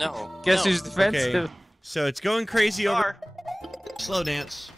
No. Guess no. who's defensive? Okay. So it's going crazy over. Slow dance.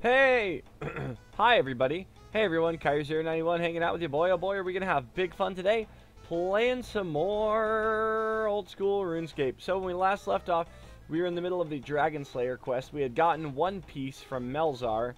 Hey! Hi, everybody. Hey, everyone. Kairi091 hanging out with you. Boy, oh boy, are we going to have big fun today playing some more old school RuneScape. So when we last left off, we were in the middle of the Dragon Slayer quest. We had gotten one piece from Melzar.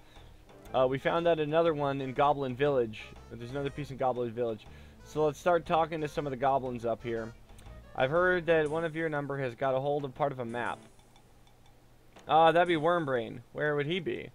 Uh, we found out another one in Goblin Village. There's another piece in Goblin Village. So let's start talking to some of the goblins up here. I've heard that one of your number has got a hold of part of a map. Ah, uh, that'd be Wormbrain. Where would he be?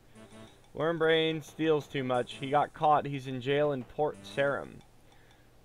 Wormbrain steals too much. He got caught. He's in jail in Port Sarim.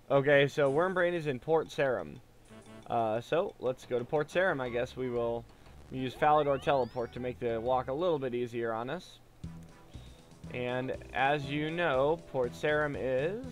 Okay, so Wormbrain is in Port Sarim. Uh, so, let's go to Port Sarim, I guess. We will use Falador Teleport to make the walk a little bit easier on us. And, as you know, Port Sarim is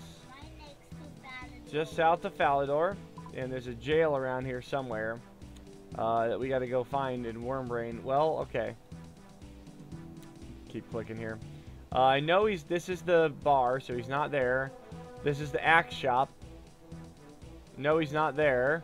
just south of Falador. And there's a jail around here somewhere uh, that we got to go find in Wormbrain. Well, okay keep clicking here. Uh, I know he's. This is the bar, so he's not there. This is the axe shop. No, he's not there.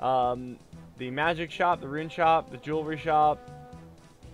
Um, the magic shop, the rune shop, the jewelry shop,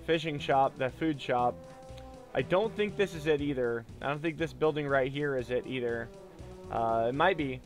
fishing shop, the food shop. I don't think this is it either. I don't think this building right here is it either. Uh, it might be.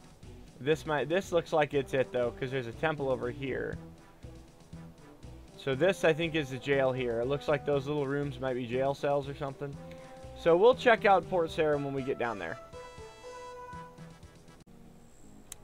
This might. This looks like it's it though, because there's a temple over here. So this, I think, is the jail here. It looks like those little rooms might be jail cells or something. So we'll check out Port Sarim when we get down there.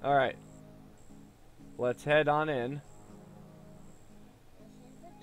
Alright. Let's head on in.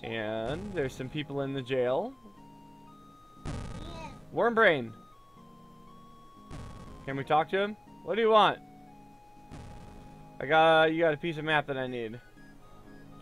And there's some people in the jail. Wormbrain. Can we talk to him? What do you want? I got, you got a piece of map that I need.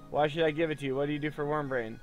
Why should I give it to you? What do you do for Wormbrain?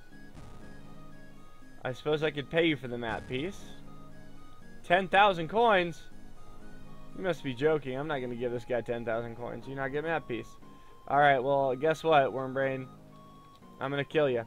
I suppose I could pay you for the map piece. 10,000 coins? You must be joking. I'm not going to give this guy 10,000 coins. You're not getting map piece. Alright, well, guess what, Wormbrain? I'm going to kill you.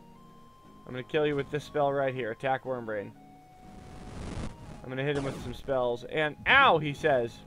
I'm going to kill you with this spell right here. Attack Wormbrain. I'm going to hit him with some spells. And, ow, he says.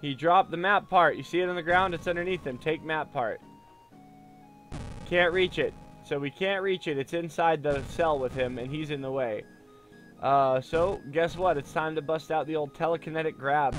He dropped the map part. You see it on the ground? It's underneath him. Take map part. Can't reach it. So we can't reach it. It's inside the cell with him, and he's in the way. Uh, so, guess what? It's time to bust out the old telekinetic grab.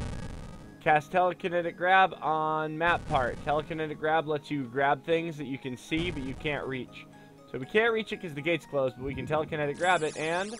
Cast telekinetic grab on map part. Telekinetic grab lets you grab things that you can see, but you can't reach. So we can't reach it because the gate's closed, but we can telekinetic grab it, and...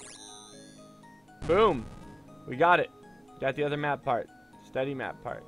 Boom! We got it. Got the other map part. Study map part.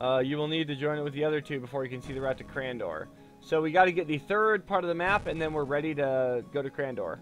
Uh, you will need to join it with the other two before you can see the route to Crandor. So we got to get the third part of the map, and then we're ready to go to Crandor.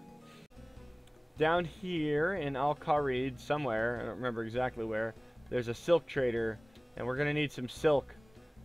Down here in Al Kharid, somewhere, I don't remember exactly where, there's a silk trader, and we're going to need some silk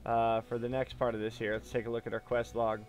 uh, for the next part of this here. Let's take a look at our quest log.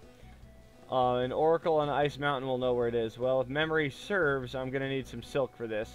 Uh, an oracle on Ice Mountain will know where it is. Well, if memory serves, I'm going to need some silk for this.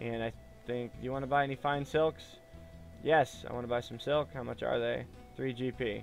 And I think, do you want to buy any fine silks? Yes, I want to buy some silk. How much are they? 3 GP.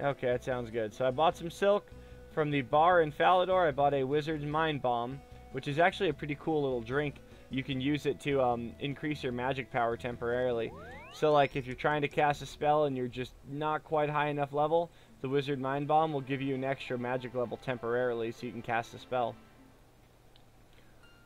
Okay, that sounds good. So I bought some silk from the bar in Falador. I bought a Wizard's Mind Bomb, which is actually a pretty cool little drink. You can use it to um, increase your magic power temporarily. So, like, if you're trying to cast a spell and you're just not quite high enough level, the Wizard Mind Bomb will give you an extra magic level temporarily so you can cast a spell.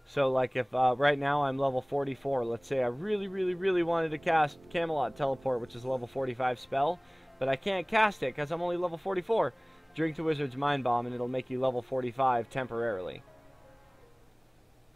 So like if uh, right now I'm level 44, let's say I really, really, really wanted to cast Camelot Teleport, which is a level 45 spell, but I can't cast it because I'm only level 44. Drink the Wizard's Mind Bomb and it'll make you level 45 temporarily.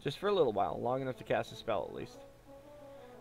Just for a little while, long enough to cast a spell at least.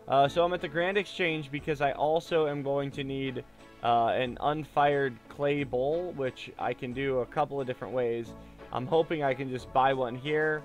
Uh, so I'm at the Grand Exchange because I also am going to need uh, an unfired clay bowl, which I can do a couple of different ways. I'm hoping I can just buy one here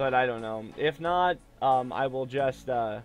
but I don't know. If not, um, I will just, uh,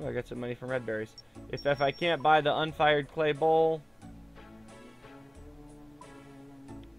oh, I got some money from Red Berries. If, if I can't buy the unfired clay bowl,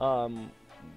um,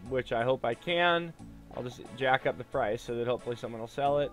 which I hope I can, I'll just jack up the price so that hopefully someone will sell it.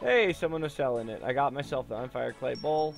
Hey, someone was selling it. I got myself the unfired clay bowl.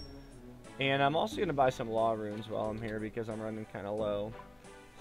And I'm also going to buy some law runes while I'm here because I'm running kind of low.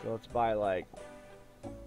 So let's buy like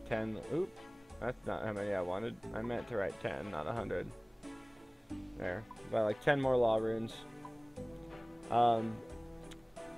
10. Oop. That's not how many I wanted. I meant to write 10, not 100. There. Buy like 10 more law runes. Um,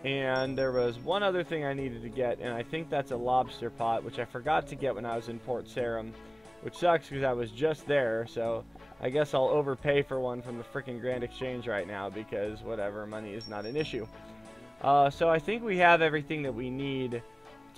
and there was one other thing I needed to get, and I think that's a lobster pot, which I forgot to get when I was in Port Sarim, which sucks because I was just there, so I guess I'll overpay for one from the freaking Grand Exchange right now because whatever, money is not an issue. Uh, so I think we have everything that we need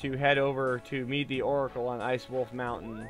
to head over to meet the Oracle on Ice Wolf Mountain.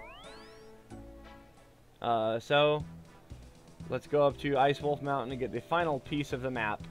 Uh, so, let's go up to Ice Wolf Mountain and get the final piece of the map.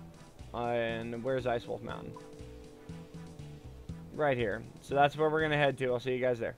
Uh, and where's Ice Wolf Mountain? Right here. So that's where we're going to head to. I'll see you guys there.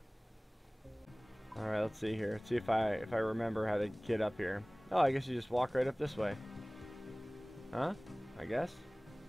Alright, let's see here. Let's see if I if I remember how to get up here. Oh, I guess you just walk right up this way. Huh? I guess.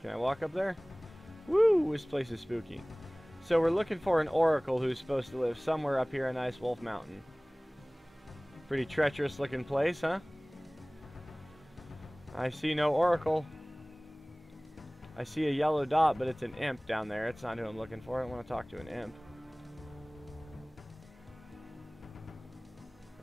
Can I walk up there? Woo! This place is spooky. So we're looking for an oracle who's supposed to live somewhere up here in Ice Wolf Mountain. Pretty treacherous looking place, huh? I see no oracle. I see a yellow dot, but it's an imp down there. It's not who I'm looking for. I want to talk to an imp.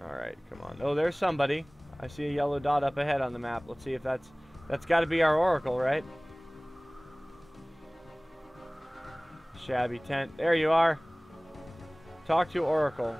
Alright, come on. Oh, there's somebody. I see a yellow dot up ahead on the map. Let's see if that's... That's got to be our oracle, right? Shabby tent. There you are. Talk to Oracle.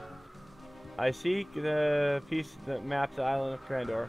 I seek the piece that maps the island of Crandor.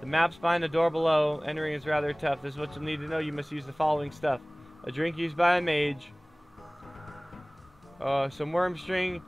The map's behind the door below. Entering is rather tough. This is what you'll need to know. You must use the following stuff. A drink used by a mage. Uh, some worm string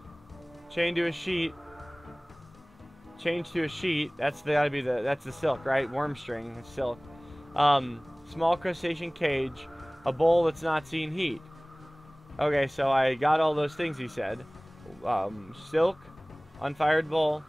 chained to a sheet. Chained to a sheet. That's the gotta be the that's the silk, right? Worm string, silk. Um, small crustacean cage. A bowl that's not seen heat. Okay, so I got all those things he said. Um, silk, unfired bowl,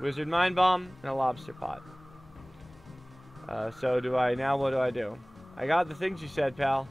wizard mind bomb, and a lobster pot. Uh, so do I, now what do I do? I got the things you said, pal.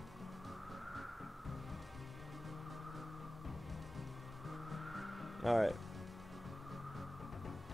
Alright.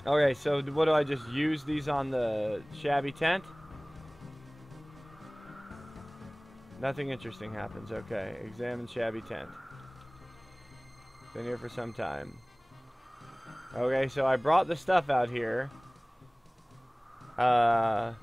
Okay, so what do I just use these on the shabby tent? Nothing interesting happens. Okay, examine shabby tent. Been here for some time. Okay, so I brought the stuff out here. Uh...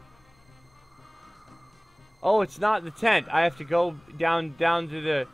Oh, it's not the tent. I have to go down, down to the...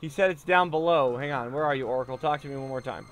He said it's down below. Hang on, where are you, Oracle? Talk to me one more time.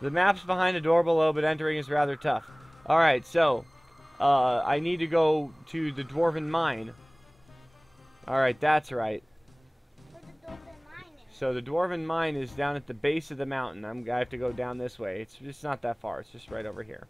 The map's behind the door below, but entering is rather tough. Alright, so... Uh, I need to go to the Dwarven Mine. Alright, that's right. So the Dwarven Mine is down at the base of the mountain. I'm, I have to go down this way. It's, just not that far. It's just right over here.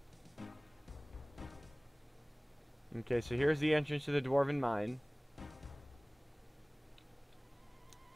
Okay, so here's the entrance to the Dwarven Mine.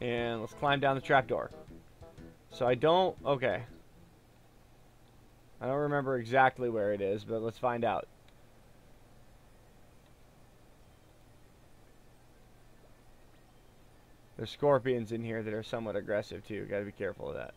And let's climb down the trapdoor. So I don't... Okay. I don't remember exactly where it is, but let's find out. There's scorpions in here that are somewhat aggressive too. Gotta be careful of that.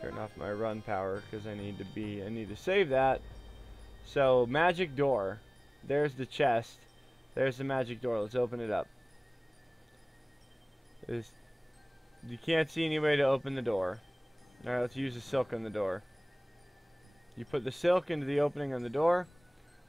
Turn off my run power because I need to be I need to save that. So magic door. There's the chest. There's the magic door. Let's open it up. There's, you can't see any way to open the door. Alright, let's use the silk on the door. You put the silk into the opening on the door.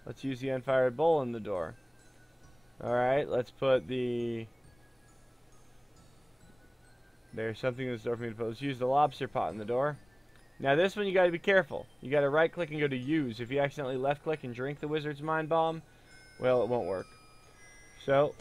Let's use the unfired bowl in the door. Alright, let's put the... There's something in the door for me to use the lobster pot in the door. Now this one you gotta be careful. You gotta right click and go to use. If you accidentally left click and drink the wizard's mind bomb, well it won't work. So,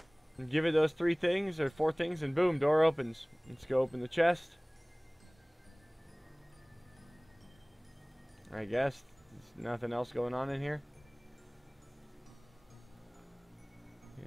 give it those three things or four things and boom, door opens. Let's go open the chest. I guess. There's nothing else going on in here.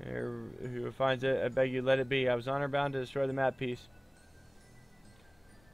Who finds it, I beg you, let it be. I was honor bound to destroy the map piece.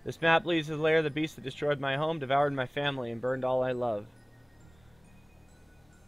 This map leads to the lair of the beast that destroyed my home, devoured my family, and burned all I love.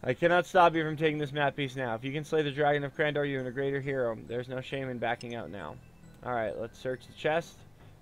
I cannot stop you from taking this map piece now. If you can slay the dragon of Crandor, you're a greater hero. There's no shame in backing out now. Alright, let's search the chest.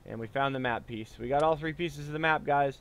And we found the map piece. We got all three pieces of the map, guys.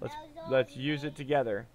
Let's let's use it together.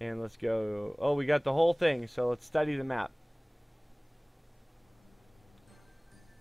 And let's go. Oh, we got the whole thing, so let's study the map.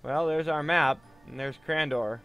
Well, there's our map, and there's Crandor.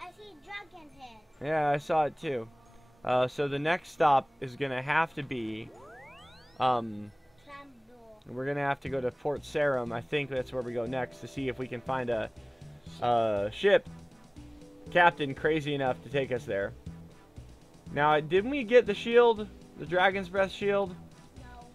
I see dragon head. Yeah, I saw it too. Uh, so the next stop is gonna have to be, um, we're gonna have to go to Port Sarim. I think that's where we go next to see if we can find a, a ship captain crazy enough to take us there. Now, didn't we get the shield, the Dragon's Breath shield?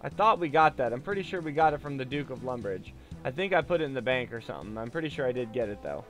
I thought we got that. I'm pretty sure we got it from the Duke of Lumbridge. I think I put it in the bank or something. I'm pretty sure I did get it though.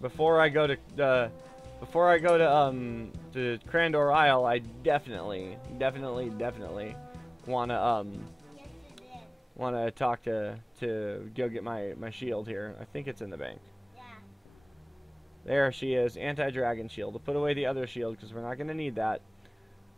Before I go to uh, before I go to um to Crandor Isle, I definitely, definitely, definitely wanna um wanna talk to to go get my my shield here. I think it's in the bank. There she is, anti-dragon shield. To put away the other shield because we're not gonna need that.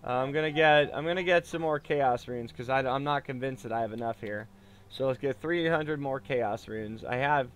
Uh, I'm gonna get I'm gonna get some more chaos runes because I'm not convinced that I have enough here. So let's get 300 more chaos runes. I have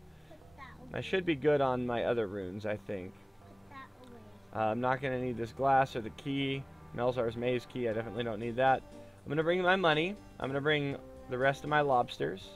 I should be good on my other runes, I think. Uh, I'm not going to need this glass or the key. Melzar's maze key, I definitely don't need that. I'm going to bring my money. I'm going to bring the rest of my lobsters.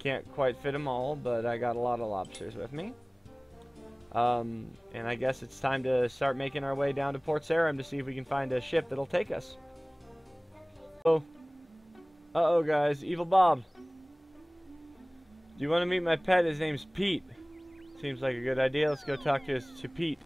Can't quite fit them all, but I got a lot of lobsters with me. Um, and I guess it's time to start making our way down to Port Sarim to see if we can find a ship that'll take us. Oh. Uh-oh, guys. Evil Bob. Do you want to meet my pet? His name's Pete. Seems like a good idea. Let's go talk to, to Pete.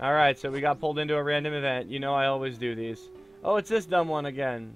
Alright, so we got pulled into a random event. You know I always do these. Oh, it's this dumb one again.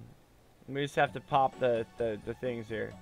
We just have to pop the, the, the things here.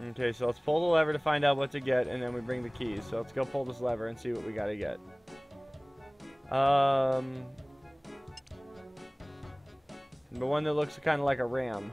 Okay, so let's pull the lever to find out what to get, and then we bring the keys. So let's go pull this lever and see what we gotta get. Um, the one that looks kind of like a ram.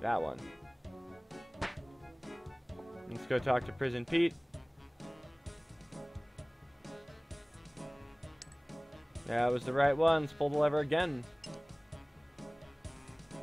That one. Let's go talk to Prison Pete. That was the right one. Let's pull the lever again.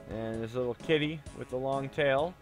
And this little kitty with the long tail.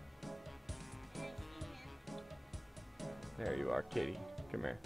Are, kitty. Come here.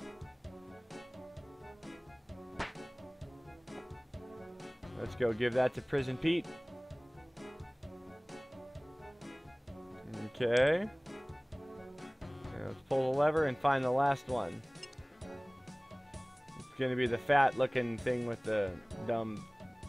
Let's go give that to Prison Pete. Okay. let's pull the lever and find the last one. It's gonna be the fat looking thing with the dumb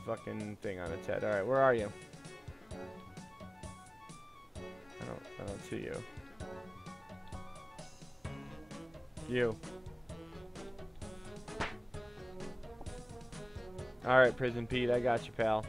fucking thing on its head. Alright, where are you? I don't I don't see you. You. Alright, Prison Pete, I got you, pal.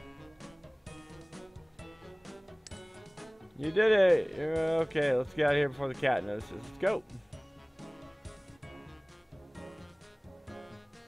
You did it! Uh, okay, let's get out of here before the cat notices. Let's go!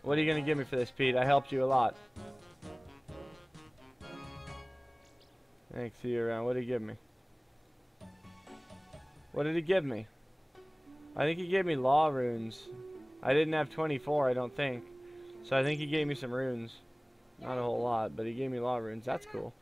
What are you going to give me for this, Pete? I helped you a lot. Thanks, see you around. What did he give me? What did he give me? I think he gave me law runes. I didn't have 24, I don't think. So I think he gave me some runes. Not a whole lot, but he gave me law runes. That's cool.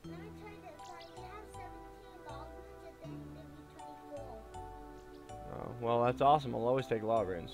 Oh, well, that's awesome. I'll always take law runes.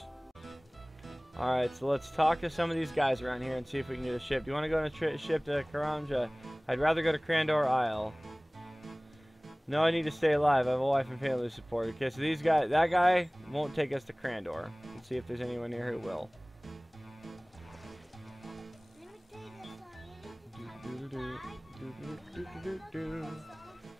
Alright, so let's talk to some of these guys around here and see if we can get a ship. Do you want to go on a ship to Karamja? I'd rather go to Crandor Isle. No, I need to stay alive. I have a wife and family to support. Okay, so these guys, that guy won't take us to Crandor. Let's see if there's anyone here who will.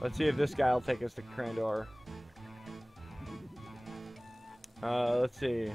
Let's see if this guy will take us to Crandor. Uh, let's see.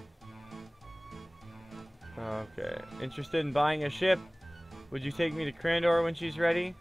Okay. Interested in buying a ship? Would you take me to Crandor when she's ready?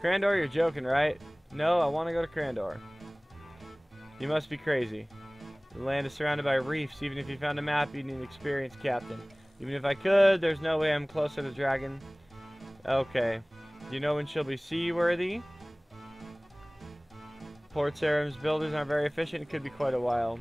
Crandor, you're joking, right? No, I want to go to Crandor. You must be crazy. The land is surrounded by reefs. Even if you found a map, you'd need an experienced captain. Even if I could, there's no way I'm closer to the dragon. Okay. Do you know when she'll be seaworthy? Port Sarim's builders aren't very efficient. It could be quite a while.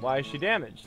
Why is she damaged?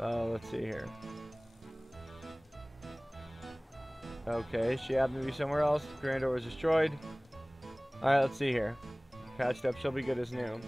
Uh, let's see here. Okay, she happened to be somewhere else. Crandor was destroyed. Alright, let's see here. Patched up, she'll be good as new.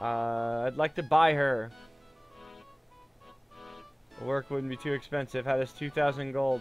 Uh, I'd like to buy her. work wouldn't be too expensive. Had us 2,000 gold.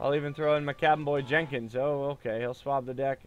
I'll even throw in my cabin boy Jenkins. Oh, okay. He'll swab the deck.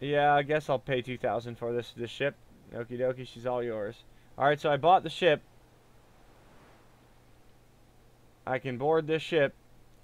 Yeah, I guess I'll pay 2,000 for this this ship. Okie dokie, she's all yours. Alright, so I bought the ship. I can board this ship.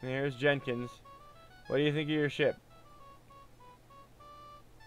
And here's Jenkins. What do you think of your ship?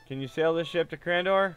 Can you sail this ship to Crandor?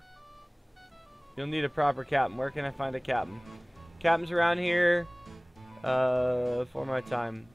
You'll need a proper captain. Where can I find a captain? Captain's around here. Uh, for my time.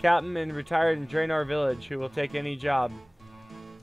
Captain and retired in Draynor Village who will take any job.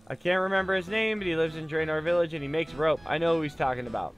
I can't remember his name, but he lives in Draynor Village and he makes rope. I know who he's talking about.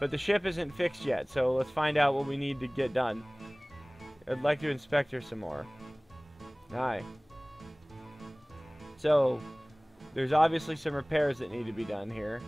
But the ship isn't fixed yet, so let's find out what we need to get done. I'd like to inspect her some more. Aye. So, there's obviously some repairs that need to be done here.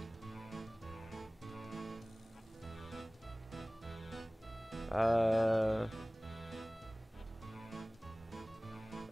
Uh...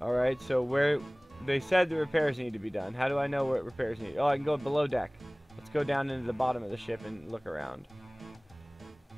Alright, so where... They said the repairs need to be done. How do I know what repairs need? Oh, I can go below deck. Let's go down into the bottom of the ship and look around.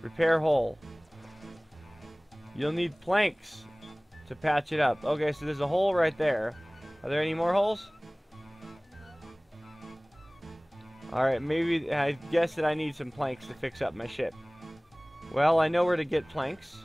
Repair hole. You'll need planks to patch it up. Okay, so there's a hole right there. Are there any more holes? Alright, maybe, I guess that I need some planks to fix up my ship. Well, I know where to get planks.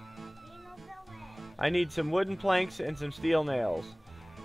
I need some wooden planks and some steel nails.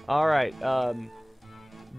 Alright, um,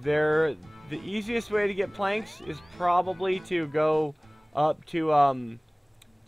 there, the easiest way to get planks is probably to go up to, um,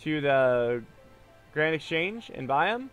to the Grand Exchange and buy them.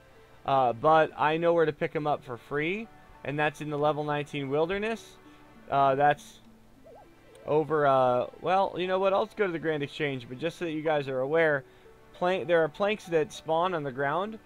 Uh, but I know where to pick them up for free, and that's in the level 19 Wilderness. Uh, that's over, uh, well, you know what, I'll just go to the Grand Exchange, but just so that you guys are aware, there are planks that spawn on the ground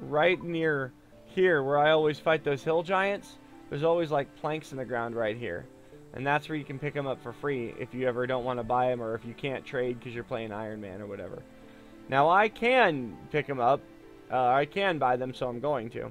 right near here where I always fight those hill giants. There's always like planks in the ground right here. And that's where you can pick them up for free if you ever don't want to buy them or if you can't trade because you're playing Iron Man or whatever. Now I can pick them up. Uh, I can buy them, so I'm going to.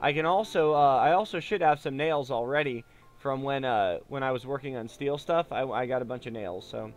I can also, uh, I also should have some nails already from when uh, when I was working on steel stuff. I, I got a bunch of nails, so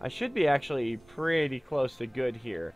I should be actually pretty close to good here.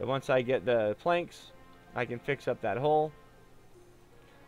Once I get the planks, I can fix up that hole.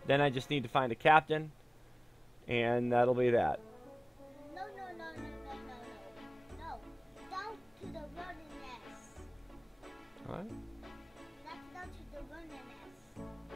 Then I just need to find a captain, and that'll be that. No, no, no, no, no, no, no. No, down to the running. Alright.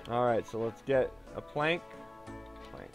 Nest. Alright, so let's get a plank. Plank.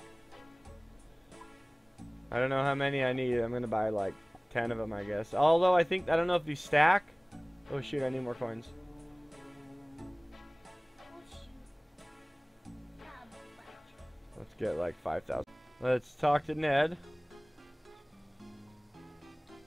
I don't know how many I need. I'm gonna buy like 10 of them, I guess. Although I think, I don't know if these stack. Oh shoot, I need more coins. Let's get like 5,000. Let's talk to Ned.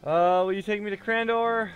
Uh, will you take me to Crandor?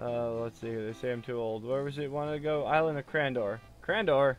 Uh, let's see. They say I'm too old. Where was it? Want to go? Island of Crandor. Crandor.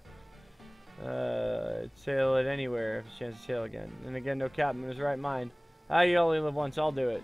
Uh, sail it anywhere. If a chance to sail again. And again, no captain in his right mind. Ah, you only live once. I'll do it.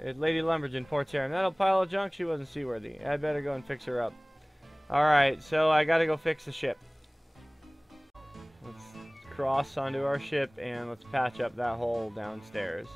It's Lady Lumberton, Port Sarim. That old pile of junk. She wasn't seaworthy. I better go and fix her up. All right. So I gotta go fix the ship. Let's cross onto our ship and let's patch up that hole downstairs.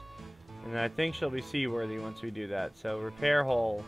And I think she'll be seaworthy once we do that. So repair hole.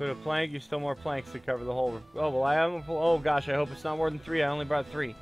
Put a plank, you still more planks to cover the hole. Oh, well, I have, oh gosh, I hope it's not more than three. I only brought three.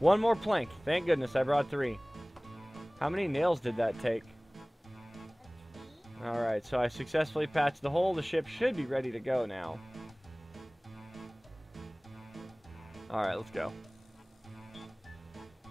One more plank. Thank goodness I brought three. How many nails did that take? Alright, so I successfully patched the hole. The ship should be ready to go now. Alright, let's go.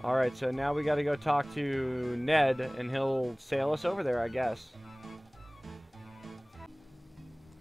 Alright, so now we gotta go talk to Ned, and he'll sail us over there, I guess.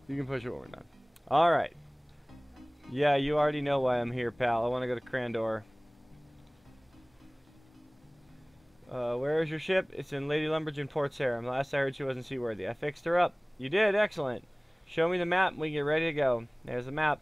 You can push it when we're done. Alright. Yeah, you already know why I'm here, pal. I want to go to Crandor. Uh, where is your ship? It's in Lady Lumberton Port Sarim. Last I heard she wasn't seaworthy. I fixed her up. You did? Excellent. Show me the map and we get ready to go. There's the map.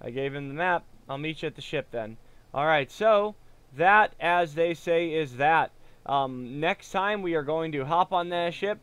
I gave him the map. I'll meet you at the ship then. Alright, so that, as they say, is that. Um, next time we are going to hop on that ship.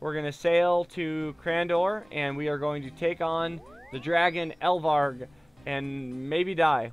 We're going to sail to Crandor and we are going to take on the dragon Elvarg and maybe die.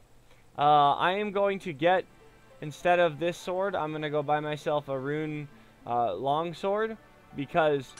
Uh, I am going to get, instead of this sword, I'm going to go buy myself a rune uh, longsword because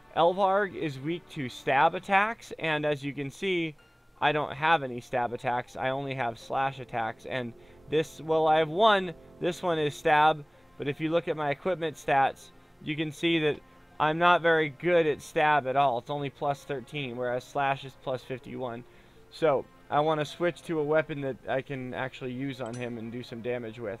Elvarg is weak to stab attacks and as you can see, I don't have any stab attacks. I only have slash attacks and this, well I have one, this one is stab, but if you look at my equipment stats, you can see that I'm not very good at stab at all. It's only plus 13, whereas slash is plus 51. So I want to switch to a weapon that I can actually use on him and do some damage with.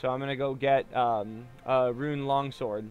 So I'm going to go get um, a rune longsword.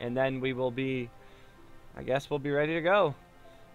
And then we will be, I guess we'll be ready to go.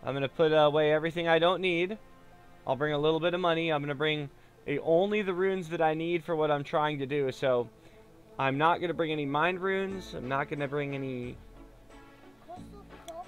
I'm going to put away everything I don't need. I'll bring a little bit of money. I'm going to bring a, only the runes that I need for what I'm trying to do. So I'm not going to bring any mind runes. I'm not going to bring any...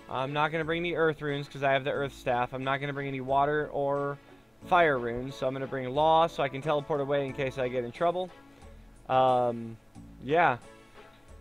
I'm not going to bring any earth runes because I have the earth staff. I'm not going to bring any water or fire runes. So I'm going to bring law so I can teleport away in case I get in trouble. Um, yeah.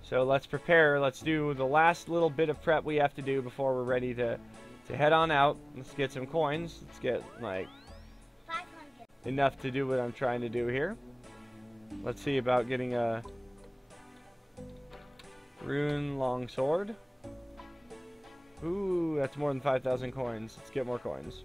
So let's prepare. Let's do the last little bit of prep we have to do before we're ready to, to head on out. Let's get some coins. Let's get, like, 500. enough to do what I'm trying to do here. Let's see about getting a rune longsword. Ooh, that's more than 5,000 coins. Let's get more coins.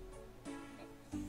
Let's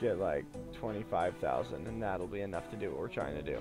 get like 25,000 and that'll be enough to do what we're trying to do.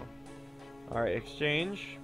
Alright, exchange.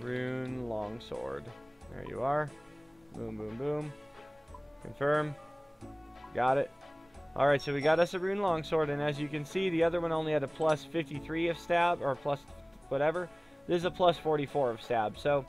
Rune longsword. There you are. Boom, boom, boom. Confirm. Got it. Alright, so we got us a rune longsword, and as you can see, the other one only had a plus 53 of stab, or plus whatever. This is a plus 44 of stab, so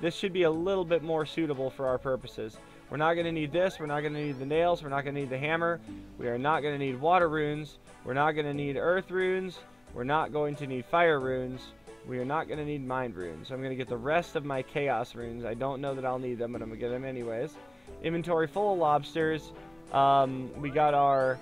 this should be a little bit more suitable for our purposes. We're not going to need this, we're not going to need the nails, we're not going to need the hammer, we are not going to need water runes, we're not going to need earth runes, we're not going to need fire runes, we are not going to need mind runes. I'm going to get the rest of my chaos runes. I don't know that I'll need them, but I'm going to get them anyways. Inventory full of lobsters. Um, we got our...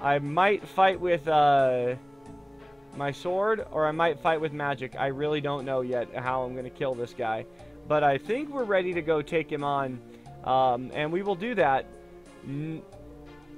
I might fight with uh, my sword, or I might fight with magic. I really don't know yet how I'm going to kill this guy. But I think we're ready to go take him on. Um, and we will do that. N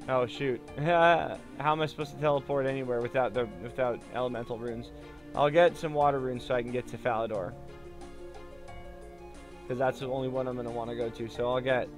oh, shoot. how am I supposed to teleport anywhere without the without elemental runes? I'll get some water runes so I can get to Falador. Because that's the only one I'm going to want to go to. So I'll get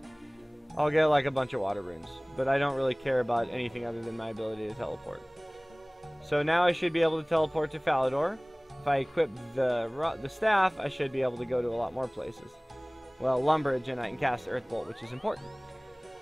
I'll get like a bunch of water runes. But I don't really care about anything other than my ability to teleport. So now I should be able to teleport to Falador. If I equip the the staff, I should be able to go to a lot more places. Well, Lumbridge, and I can cast Earth Bolt, which is important.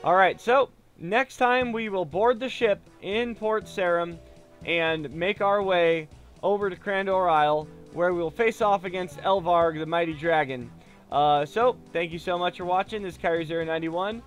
Alright, so next time we will board the ship in Port Sarim and make our way over to Crandor Isle, where we will face off against Elvarg, the mighty dragon. Uh, so, thank you so much for watching. This is Kairi091,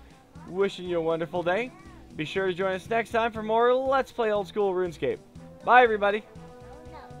wishing you a wonderful day. Be sure to join us next time for more Let's Play Old School RuneScape. Bye, everybody.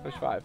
Push 5.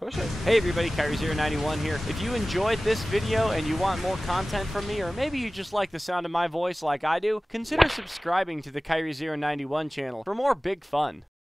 Push it. Hey everybody, Kairi091 here. If you enjoyed this video and you want more content from me, or maybe you just like the sound of my voice like I do, consider subscribing to the Kairi091 channel for more big fun.